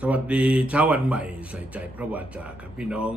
สวัสดีเช้าวันใหม่ใส่ใจพระวาจาครับพี่น้อง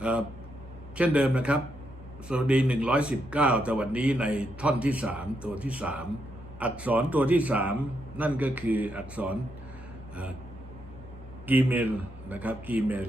เอเช่นเดิมนะครับ สวัสดี 119 แต่วันนี้ในท่อนที่ 3 ตัวที่ 3 อักษรตัวที่ 3 นั่นก็คืออักษรกีเมลนะครับกีเมล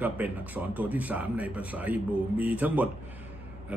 ก็เป็นอักษรตัวที่ 3 ในภาษาฮิบรูมีทั้งหมด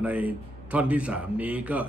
ในท่อนที่ 3 นี้ก็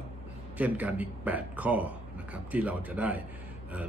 เช่นกันอีก 8 ข้อนะครับที่เราจะได้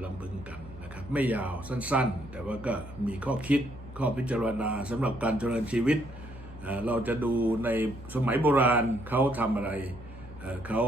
ลำพึงกันนะครับ ไม่ยาวสั้นๆ แต่ว่าก็มีข้อคิดข้อพิจารณาสำหรับการเจริญชีวิต เราจะดูในสมัยโบราณเขาทำอะไร เขา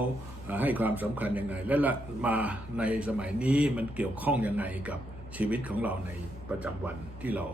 ให้ความสำคัญยังไง และละมาในสมัยนี้มันเกี่ยวข้องยังไงกับชีวิตของเราในประจำวันที่เรา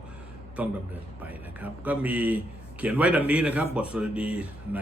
ต้องดำเนินไปนะครับ ก็มีเขียนไว้ดังนี้นะครับ บทสดุดีใน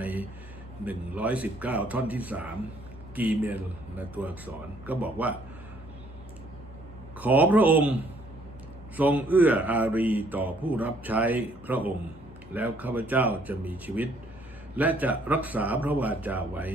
119 ท่อนที่ 3 กีเมลในตัวอักษรก็บอกว่า ขอพระองค์ทรงเอื้ออารีต่อผู้รับใช้พระองค์ แล้วข้าพเจ้าจะมีชีวิต และจะรักษาพระวาจาไว้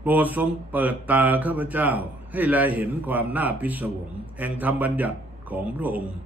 โปรดทรงเปิดตาข้าพเจ้าให้แลเห็นความน่าพิศวงแห่งธรรมบัญญัติของพระองค์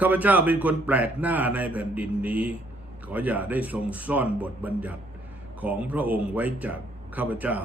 ข้าพเจ้าเป็นคนแปลกหน้าในแผ่นดินนี้ ขออย่าได้ทรงซ่อนบทบัญญัติของพระองค์ไว้จากข้าพเจ้า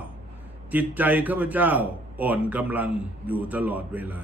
จิตใจข้าพเจ้าอ่อนกำลังอยู่ตลอดเวลา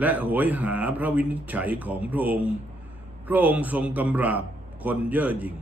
และโหยหาพระวินิจฉัยของพระองค์ พระองค์ทรงกำราบคนเย่อหยิ่ง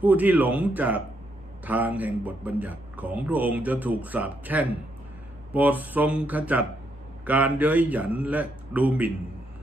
ผู้ที่หลงจากทางแห่งบทบัญญัติของพระองค์จะถูกสาปแช่ง โปรดทรงขจัดการเย้ยหยันและดูหมิ่น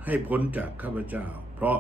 ให้พ้นจากข้าพเจ้า เพราะ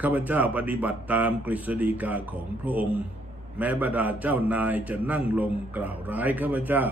ข้าพเจ้าปฏิบัติตามกฤษฎีกาของพระองค์ แม้บรรดาเจ้านายจะนั่งลงกล่าวร้ายข้าพเจ้า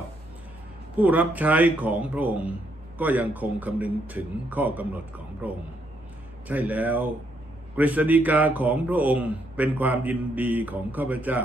ผู้รับใช้ของพระองค์ ก็ยังคงคำนึงถึงข้อกำหนดของพระองค์ ใช่แล้วกฤษฎีกาของพระองค์เป็นความยินดีของข้าพเจ้า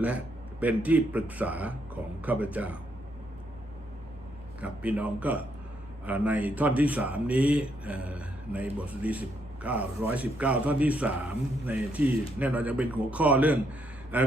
และเป็นที่ปรึกษาของข้าพเจ้า ครับพี่น้องก็ในท่อนที่สามนี้ในบทสดีสิบเก้าร้อยสิบเก้าท่อนที่สามในที่แน่นอนจะเป็นหัวข้อเรื่อง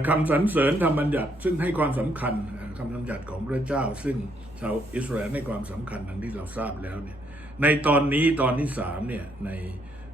คำสรรเสริญธรรมบัญญัติซึ่งให้ความสำคัญคำบัญญัติของพระเจ้า ซึ่งชาวอิสราเอลให้ความสำคัญดังที่เราทราบแล้วเนี่ยในตอนนี้ตอนที่สามเนี่ยใน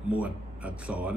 หมวดอักษร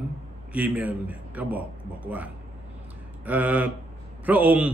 กีเมลเนี่ยก็บอกบอกว่าพระองค์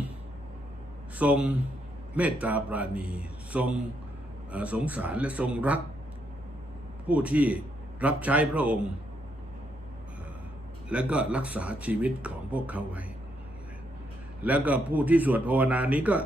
ทรงเมตตาปราณี ทรงสงสารและทรงรักผู้ที่รับใช้พระองค์ และก็รักษาชีวิตของพวกเขาไว้ แล้วก็ผู้ที่สวดภาวนานี้ก็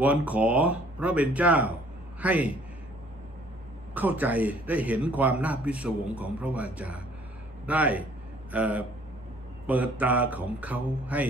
วอนขอพระเป็นเจ้าให้เข้าใจได้เห็นความน่าพิศวงของพระวาจา ได้เอ่อเปิดตาของเขาให้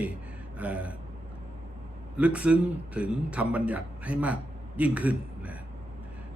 ลึกซึ้งถึงธรรมบัญญัติให้มากยิ่งขึ้นนะ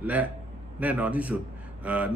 และแน่นอนที่สุด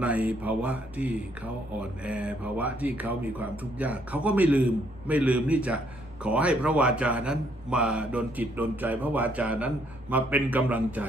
ในภาวะที่เขาอ่อนแอ ภาวะที่เขามีความทุกข์ยาก เขาก็ไม่ลืมไม่ลืมที่จะ ขอให้พระวาจานั้นมาดนจิตดนใจพระวาจานั้นมาเป็นกำลังใจ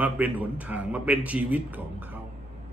มาเป็นหนทางมาเป็นชีวิตของเขา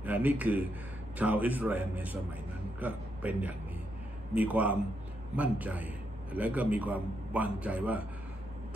นะนี่คือชาวอิสราเอลในสมัยนั้นก็เป็นอย่างนี้ มีความมั่นใจ แล้วก็มีความวางใจว่า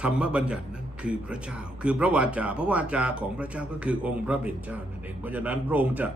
ธรรมบัญญัตินั้นคือพระเจ้า คือพระวาจา พระวาจาของพระเจ้าก็คือองค์พระเป็นเจ้านั่นเอง เพราะฉะนั้นพระองค์จะ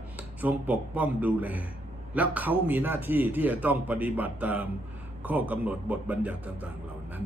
ทรงปกป้องดูแล และเขามีหน้าที่ที่จะต้องปฏิบัติตาม ข้อกำหนดบทบัญญัติต่างๆ เหล่านั้น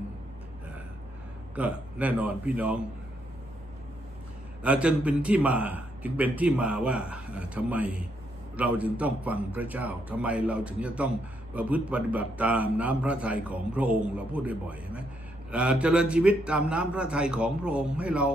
ก็แน่นอนพี่น้องอาจึงเป็นที่มาจึงเป็นที่มาว่าอ่าทำไมเราจึงต้องฟังพระเจ้าทำไมเราถึงจะต้องประพฤติปฏิบัติตามน้ำพระทัยของพระองค์เราพูดได้บ่อยใช่ไหมเจริญชีวิตตามน้ำพระทัยของพระองค์ให้เรา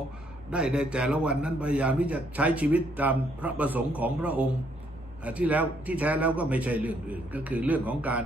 ได้ในแต่ละวันนั้นพยายามที่จะใช้ชีวิตตามพระประสงค์ของพระองค์ที่แล้วที่แท้แล้วก็ไม่ใช่เรื่องอื่น ก็คือเรื่องของการ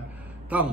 ต้อง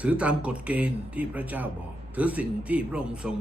ถือตามกฎเกณฑ์ที่พระเจ้าบอก ถือสิ่งที่พระองค์ทรง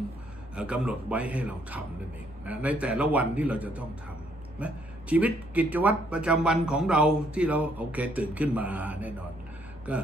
กำหนดไว้ให้เราทำนั่นเองนะในแต่ละวันที่เราจะต้องทำนะชีวิตกิจวัตรประจำวันของเราที่เราโอเคตื่นขึ้นมาแน่นอน ก็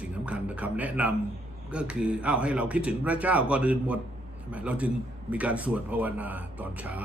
สิ่งสำคัญคำแนะนำก็คืออ้าวให้เราคิดถึงพระเจ้าก็ดื่นหมดใช่ไหมเราจึงมีการสวดภาวนาตอนเช้า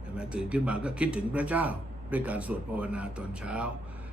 ใช่ไหมตื่นขึ้นมาก็คิดถึงพระเจ้า ด้วยการสวดภาวนาตอนเช้า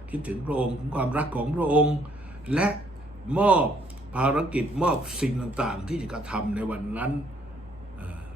คิดถึงพระองค์ถึงความรักของพระองค์ และ มอบภารกิจมอบสิ่งต่างๆ ที่จะกระทำในวันนั้น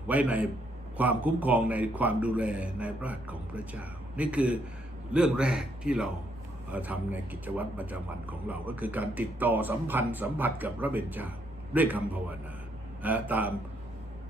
ไว้ในความคุ้มครองในความดูแลในพระหัตถ์ของพระเจ้า นี่คือเรื่องแรกที่เราทำในกิจวัตรประจำวันของเราก็คือการติดต่อสัมพันธ์สัมผัสกับพระเบญจาด้วยคำภาวนาตาม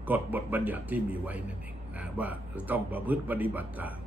กฎบทบัญญัติที่มีไว้นั่นเองนะว่าต้องประพฤติปฏิบัติตาม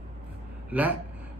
และ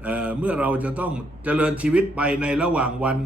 เเมื่อเราจะต้องเจริญชีวิตไปในระหว่างวัน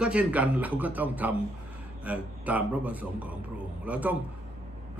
ก็เช่นกันเราก็ต้องทำตามพระประสงค์ของพระองค์ เราต้อง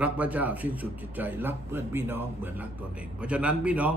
รักพระเจ้าสิ้นสุดจิตใจ รักเพื่อนพี่น้องเหมือนรักตนเอง เพราะฉะนั้นพี่น้อง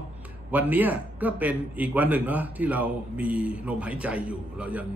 วันนี้ก็เป็นอีกวันหนึ่งเนาะที่เรามีลมหายใจอยู่ เรายัง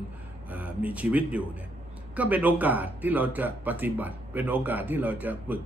มีชีวิตอยู่เนี่ยก็เป็นโอกาสที่เราจะปฏิบัติ เป็นโอกาสที่เราจะฝึก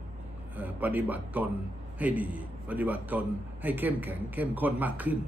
ปฏิบัติตนให้ดี ปฏิบัติตนให้เข้มแข็งเข้มข้นมากขึ้น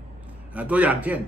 ตัวอย่างเช่น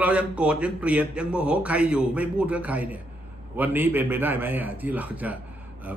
เรายังโกรธยังเกลียดยังโมโหใครอยู่ไม่พูดกับใครเนี่ย วันนี้เป็นไปได้ไหมอะที่เราจะ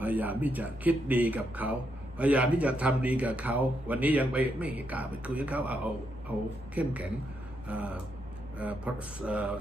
พยายามที่จะคิดดีกับเขาพยายามที่จะทำดีกับเขา วันนี้ยังไปไม่กล้าไปคุยกับเขาเอาเอาเอาเข้มแข็ง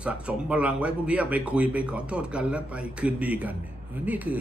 สะสมพลังไว้พรุ่งนี้ไปคุยไปขอโทษกันแล้วไปคืนดีกันเนี่ยนี่คือ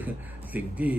สิ่งที่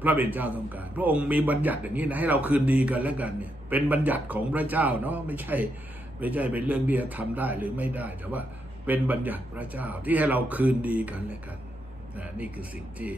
พระเบญเจ้าต้องการ พระองค์มีบัญญัติอย่างนี้นะให้เราคืนดีกันแล้วกันเนี่ยเป็นบัญญัติของพระเจ้าเนาะไม่ใช่ไม่ใช่เป็นเรื่องที่จะทำได้หรือไม่ได้แต่ว่า เป็นบัญญัติพระเจ้าที่ให้เราคืนดีกันและกันนะนี่คือสิ่งที่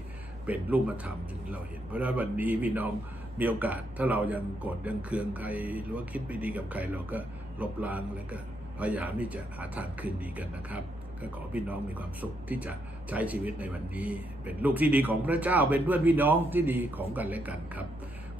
เป็นรูปธรรมที่เราเห็น เพราะฉะนั้นวันนี้พี่น้องมีโอกาส ถ้าเรายังโกรธยังเคืองใคร หรือว่าคิดไม่ดีกับใครเราก็ลบล้างแล้วก็พยายามที่จะหาทางคืนดีกันนะครับก็ขอพี่น้องมีความสุขที่จะใช้ชีวิตในวันนี้ เป็นลูกที่ดีของพระเจ้าเป็นเพื่อนพี่น้องที่ดีของกันและกันครับ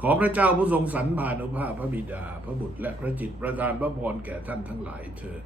ขอพระเจ้าผู้ทรงสรรพานุภาพพระบิดา พระบุตรและพระจิตประทานพระพรแก่ท่านทั้งหลายเถิด